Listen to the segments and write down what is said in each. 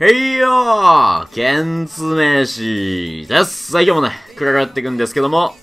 へいよーケンツメシです。さあ今日もね、クラがっていくんですけども、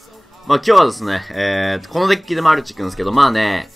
まあ今日はですね、えー、このデッキでマルチいくんですけど、まあね、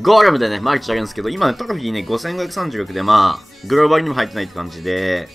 ゴーレムでね、マルチあるんですけど、今ね、トロフィーね、5536でまあ、グローバルにも入ってないって感じで、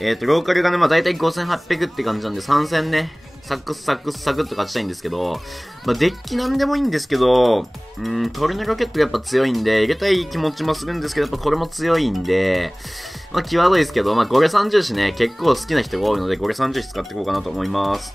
えっ、ー、と、ローカルがね、まあ大体5800って感じなんで、参戦ね、サクサクサクって勝ちたいんですけど、まあ、デッキなんでもいいんですけど、うん、トルネロケットがやっぱ強いんで、入れたい気持ちもするんですけど、やっぱこれも強いんで、まあ、際どいですけど、まあ、ゴレ三重視ね、結構好きな人が多いので、ゴレ三重視使っていこうかなと思います。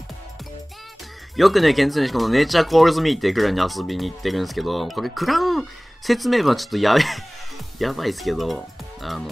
よくね、ケンツネシこのネイチャーコールズミーってクランに遊びに行ってるんですけど、これクラン説明文はちょっとやべ、やばいですけど、あの、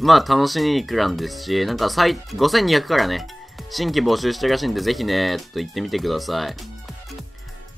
まあ楽しみクランですし、なんか最、5200からね、新規募集してるらしいんで、ぜひね、と言ってみてください。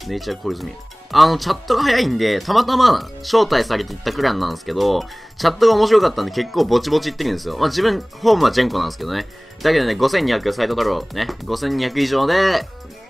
ネイチャーコールズミ。あの、チャットが早いんで、たまたま招待されていったクランなんですけど、チャットが面白かったんで結構ぼちぼち言ってるんですよ。まあ自分、ホームはジェンコなんですけどね。だけどね、5200サイトドローね、5200以上で、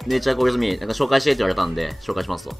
ネイチャーコールズミ、なんか紹介してって言われたんで、紹介しますと。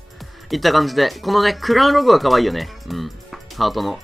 いった感じで、このね、クランロゴが可愛いよね。うん。ハートの。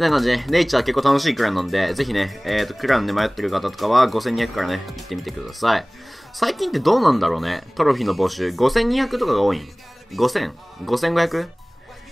みたいな感じで、ネイチャー結構楽しいクランなんで、ぜひね、えっ、ー、と、クランで迷ってる方とかは5200からね、行ってみてください。最近ってどうなんだろうね？トロフィーの募集。5200とかが多いん ?5000?5500?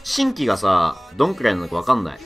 新規がさ、どんくらいなのかわかんない。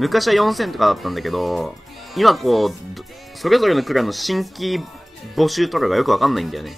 昔は4000とかだったんだけど、今こう、それぞれのクランの新規募集トロがよくわかんないんだよね。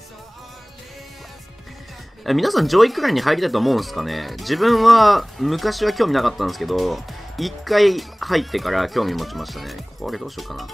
え皆さん上位クランに入りたいと思うんですかね？自分は昔は興味なかったんですけど、一回入ってから興味持ちましたね。これどうしようかな。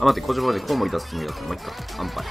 あ、待って、小島でコウモリ出すつもりだった。もう一回。安牌。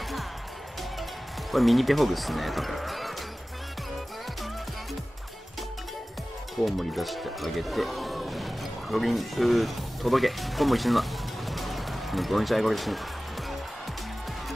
これミニペホグっすね、多分。コウモリ出してあげて。ロビン、うー、届け。コウモリ死ぬな。もうどのちゃいこれ死ぬか。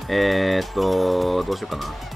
えーっと、どうしようかな。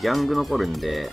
ギャング残るんで、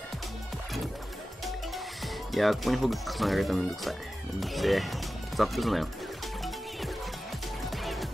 いやここにホグ重ねられたらめんどくさい。めんどくせえ。ザップすなよ。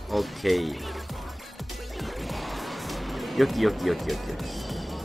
オッケー。よきよきよきよきよ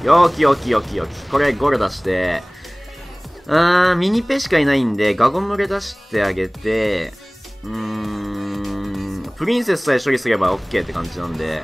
き。よきよきよきよき。これゴール出して、うーん、ミニペしかいないんで、ガゴムレ出してあげて、うーん、プリンセスさえ処理すれば OK って感じなんで、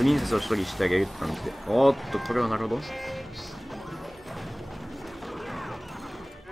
プリンセスを処理してあげるって感じで。おっと、これはなるほど。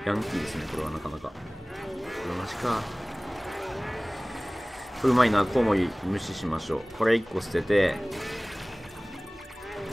ヤンキーですね、これはなかなか。これマジか。うまいな、コウモリ無視しましょう。これ1個捨てて、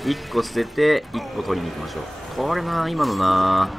1個捨てて、1個取りに行きましょう。これな、今のな、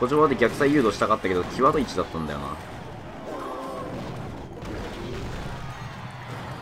補助場で逆サイ誘導したかったけど、際どい位置だったんだよな。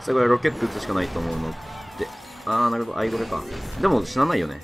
さあ、これロケット撃つしかないと思うので。あー、なるほど、アイゴレか。でも死なないよね。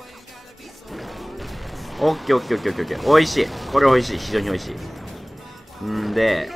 オッケーオッケーオッケーオッケーオッケー。美味しい。これ美味しい。非常に美味しい。んで、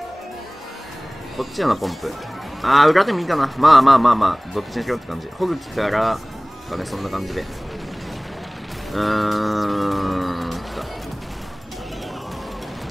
こっちやな、ポンプ。あー、裏でもいいかな。まあまあまあまあ、どっちにしろって感じ。ほぐきから、かね、そんな感じで。うーん、来た。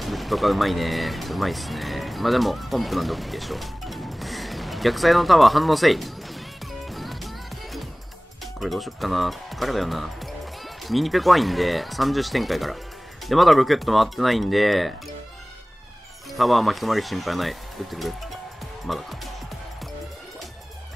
グッドかうまいね。うまいっすね。まあでも、ポンプなんで OK でしょう。逆サイドのタワー反応せい。これどうしよっかな。彼だよな。ミニペ怖いんで、30視展開から。で、まだロケット回ってないんで、タワー巻き込まれる心配ない。撃ってくるまだか。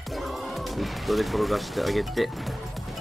ウッドで転がしてあげて、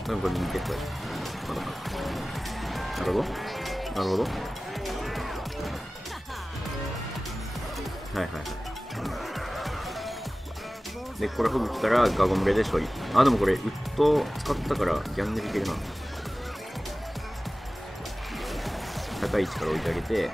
多分これミニペ怖い。まだか。なるほど。なるほど。はいはいはい。で、これ、吹雪からガゴムレで処理。あ、でもこれ、ウッド使ったからギャングでいけるな。高い位置から置いてあげて、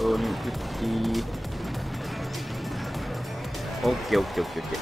ローリングティーオッケーオッケーオッケーオッケー。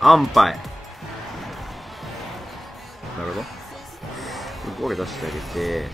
安牌。なるほど。ゴール出してあげて、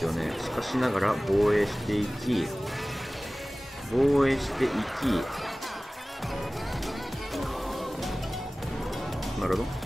そうなりますよね。しかしながら防衛していき、防衛していき、なるほど。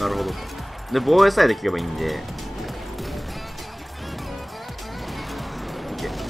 なるほど。で、防衛さえできればいいんで、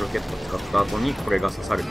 ロケット使った後にこれが刺さると。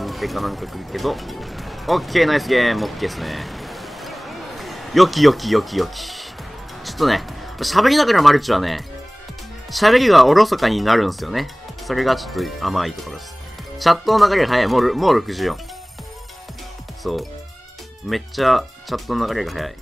ンペかなんか来るけど、オッケーナイスゲームオッケーですね。よきよきよきよき。ちょっとね、喋りながらマルチはね、喋りがおろそかになるんですよね。それがちょっと甘いところです。チャットの流れが早い。もう、もう64。そう。めっちゃチャットの流れが早い。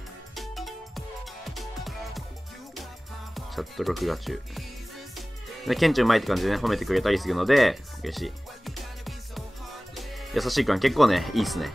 チャット録画中。で、ケンチうまいって感じでね、褒めてくれたりするので、嬉しい。優しいクラン結構ね、いいっすね。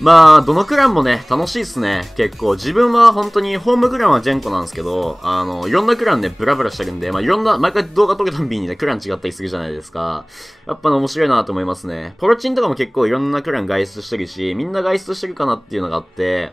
まあ、どのクランもね、楽しいっすね。結構。自分は本当に、ホームクランはジェンコなんですけど、あの、いろんなクランね、ブラブラしてるんで、まあ、いろんな、毎回動画撮るたびにね、クラン違ったりするじゃないですか。やっぱね、面白いなと思いますね。ポロチンとかも結構いろんなクラン外出してるし、みんな外出してるかなっていうのがあって、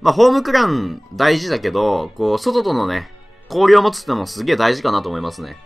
まあ、ホームクラン大事だけど、こう、外とのね、交流を持つってのもすげえ大事かなと思いますね。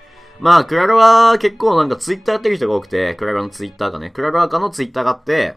まあ、クラロは結構なんかツイッターやってる人が多くて、クラロのツイッターがね、クラロアカのツイッターがあって、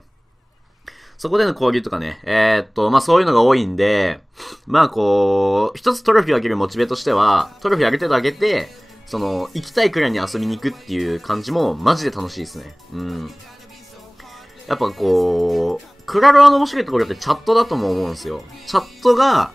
そこでの交流とかね、えー、っと、まあそういうのが多いんで、まあこう、一つトロフィーを上げるモチベとしては、トロフィーある程度上げて、その、行きたいくらいに遊びに行くっていう感じも、マジで楽しいですね。うん。やっぱこう、クラロワの面白いところってチャットだとも思うんですよ。チャットが、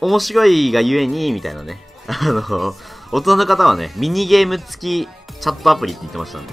面白いがゆえに、みたいなね。あの、大人の方はね、ミニゲーム付きチャットアプリって言ってましたんで。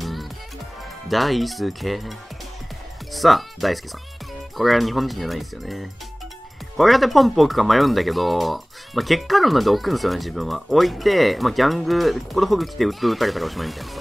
うん。大好き。さあ、大輔さん。これは日本人じゃないんですよね。これでポンプ置くか迷うんだけど、まあ、結果論なんで置くんですよね、自分は。置いて、まあ、ギャング、ここでホグ来てウッド打たれたらおしまいみたいなさ。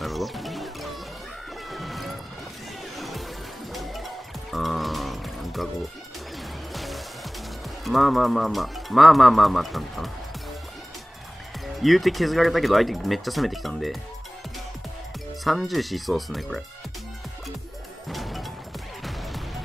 なるほど。あー、ガゴ。まあまあまあまあ、まあまあまあまあったのかな。言うて削られたけど相手めっちゃ攻めてきたんで、三重視そうっすね、これ。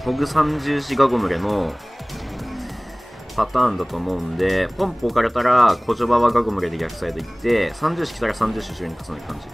ホグ三重視ガゴムレのパターンだと思うんで、ポンプ置かれたら、コジョバはガゴムレで逆サイド行って、三重視来たら三重視後ろに重ねる感じ。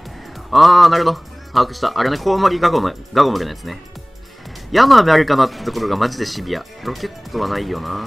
あー、なるほど。把握した。あれね、コウモリガゴムガゴムレのやつね。矢の雨あるかなってところがマジでシビア。ロケットはないよな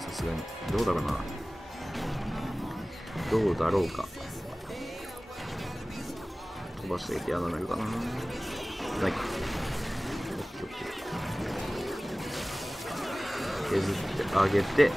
さすがに。どうだろうな。どうだろうか。ばしていて穴なるかなないか。削ってあげて、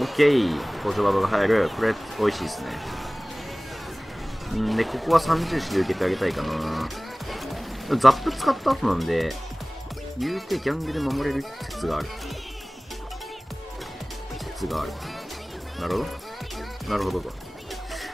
オッケー補助ババが入る。これ、美味しいですね。んで、ここは三重視で受けてあげたいかなザップ使った後なんで、言うてギャングで守れる説がある。説がある。なるほど。なるほどと。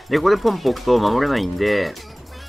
で、ここでポンポ置くと守れないんで、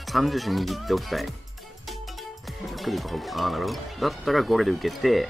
30種握っておきたい。クリックほぐ。ああ、なるほど。だったらこれで受けて、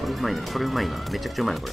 これうまいな。これうまいな。めちゃくちゃうまいな、これ。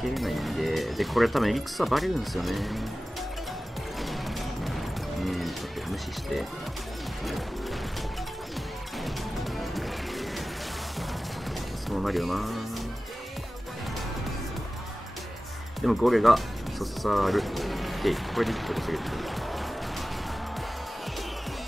受けれないんで、で、これ多分エリクスはバレるんですよねうんちょっと。無視してそうなるよなでもゴレが刺さるでこれで1個防げる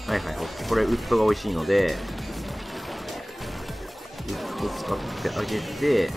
はいはいこれウッドが美味しいのでウッド使ってあげて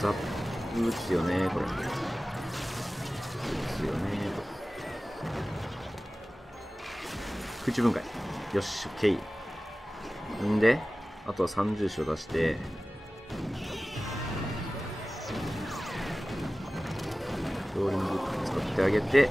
ザップ打つよねこれ打つよね空中分解。よし、オッケー。んで、あとは30種を出して、てあげて、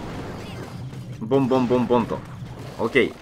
ボンボンボンボンと。オッケー。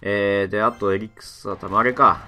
えー、で、あとエリックサー、多分あれか。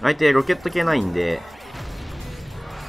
相手ロケット系ないんで、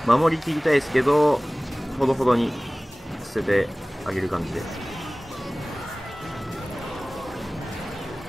守りきりたいですけど、ほどほどに捨ててあげる感じで。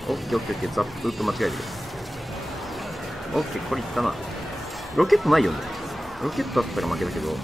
オッケーオッケーオッケー、ザップと間違えてる。オッケー、これいったな。ロケットないよね。ロケットだったら負けだけど。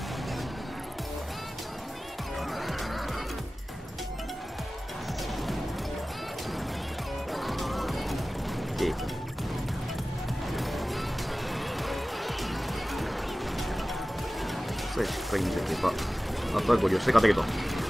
あとはご利用して勝てると。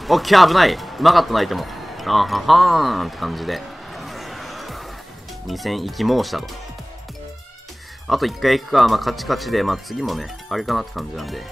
オッケー、危ないうまかったな、相手も。あははーんって感じで。2戦行き申したと。あと1回行くか、まあ、カチカチで、まあ、次もね、あれかなって感じなんで。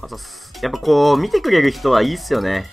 あざす。やっぱこう、見てくれる人はいいっすよね。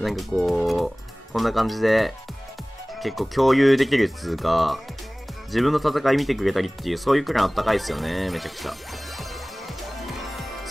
なんかこう、こんな感じで、結構共有できるっつうか、自分の戦い見てくれたりっていう、そういうくらいあったかいっすよね、めちゃくちゃ。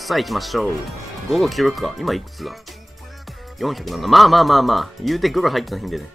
さあ行きましょう。午後96か。今いくつだ ?400 なんだ。まあまあまあまあ、言うてグロ入ってないんでね。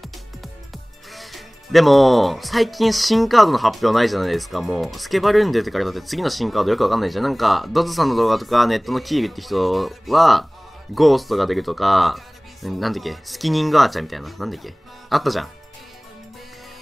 でも、最近新カードの発表ないじゃないですか、もう。スケバルーン出てからだって次の新カードよくわかんないじゃん。なんか、ドズさんの動画とかネットのキールって人は、ゴーストが出るとか、なんだっけ、スキニングアーチャーみたいな。なんだっけ？あったじゃん。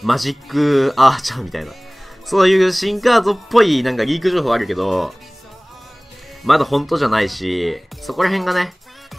マジックアーチャーみたいな。そういう新カードっぽいなんかリーク情報あるけど、まだ本当じゃないし、そこら辺がね、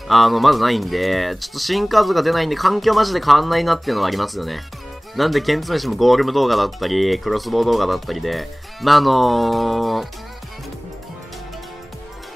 あの、まだないんで、ちょっと新カードが出ないんで環境マジで変わんないなっていうのはありますよね。なんで、ケンツメシもゴールム動画だったり、クロスボウ動画だったりで、まあ、あの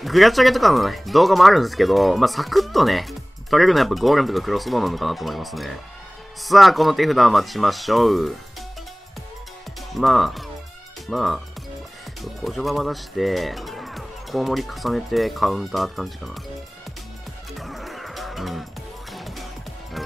ー、グラチャレとかのね、動画もあるんですけど、まあ、サクッとね、取れるのはやっぱゴーレムとかクロスボウなのかなと思いますね。さあ、この手札を待ちましょう。まあ、まあ、補助馬場出して、コウモリ重ねてカウンターって感じかな。うん。なるほ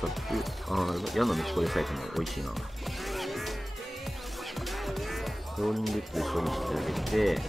ど。さっき、ああ、なるほど。矢の道こでさえても美味しいな。ローリングって処理してあげて、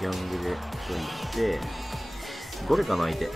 ギャングで処理して、ゴレかな相手。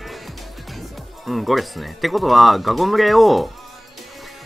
うん、ゴレっすね。ってことは、ガゴムレを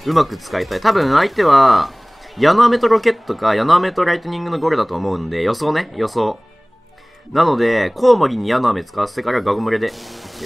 うまく使いたい。多分相手は、ヤノアメとロケットか、ヤノアメとライトニングのゴレだと思うんで、予想ね、予想。なので、コウモリにヤノアメ使わせてからガゴムレで、いけ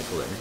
そうだよね。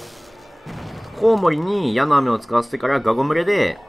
コウモリにヤノアメを使わせてからガゴムレで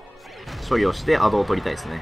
処理をしてアドを取りたいですね。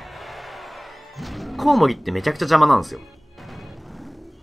コウモリってめちゃくちゃ邪魔なんですよ。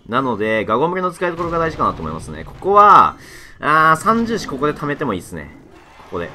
なので、ガゴムレの使いどころが大事かなと思いますね。ここは、あー、三重視ここで貯めてもいいですね。ここで。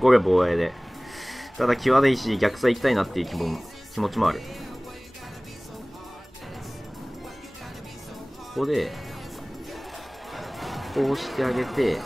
ゴレ防衛で。ただ、際どいし、逆サイ行きたいなっていう気も気持ちもある。ここで、こうしてあげて、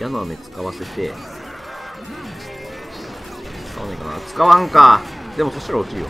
矢の飴使わせて、使わないかな使わんかでもそしたら落ちるよ。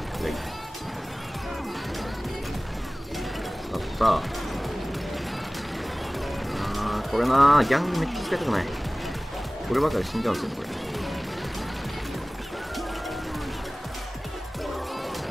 使った。あー、これなー、ギャングめっちゃ使いたくない。こればかり死んじゃうんですよ、これ。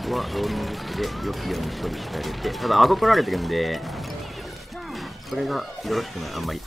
ここはローリングして良きように処理してあげて、ただアド取られてるんで、それがよろしくない、あんまり。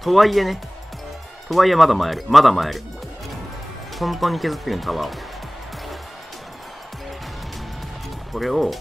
とはいえね、とはいえまだ参る。まだ参る。本当に削ってるの、タワーを。これを、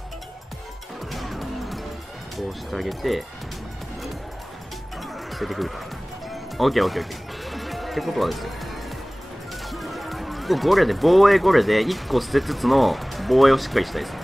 こうしてあげて、捨ててくるか。オッケーオッケーオッケー。ってことはですよ。ここゴレで、防衛ゴレで1個捨てつつの防衛をしっかりしたいですね。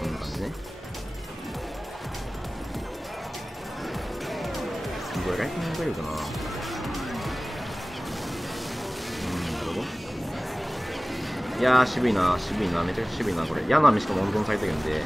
そんな感じね。これライトニング出るかなうん、なるほど。いやー、渋いな、渋いな、めちゃくちゃ渋いな、これ。嫌な目しかも温存されてるんで。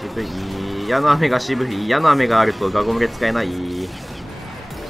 渋い。矢の雨が渋い。矢の雨があるとガゴムレ使えない。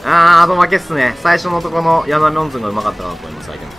あー、あと負けっすね。最初のとこの矢の雨温存がうまかったなと思います、相手の。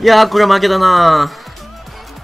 いやー、これ負けだな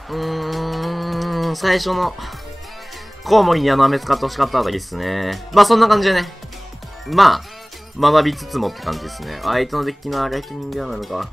うーん、最初の、コウモリに矢の雨使ってほしかったあたりっすね。まあ、そんな感じでね。まあ、学びつつもって感じですね。相手のデッキのライトニング矢なのか。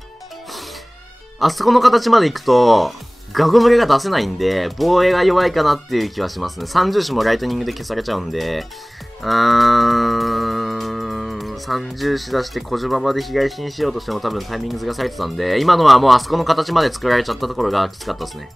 あそこの形まで行くと、ガゴムレが出せないんで、防衛が弱いかなっていう気はしますね。三重視もライトニングで消されちゃうんで、うーん、三重視出して小ジババで被害死にしようとしても多分タイミングずがされてたんで、今のはもうあそこの形まで作られちゃったところがきつかったですね。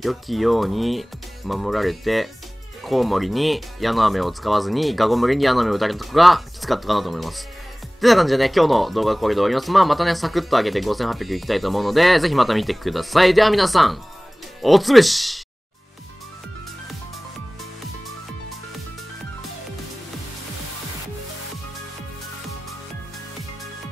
良きように守られて、コウモリに矢の雨を使わずに、ガゴムレに矢の雨を打たれたとこがきつかったかなと思います。てな感じでね、今日の動画はこれで終わります。まあ、またね、サクッと上げて5800いきたいと思うので、ぜひまた見てください。では皆さん、おつめし